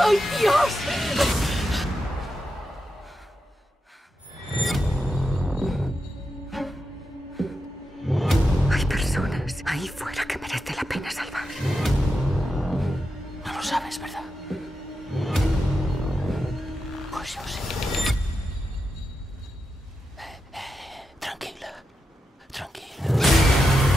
Ay Dios! Hay personas ahí fuera que merece la pena salvar. No lo sabes, ¿verdad? Pues yo sí.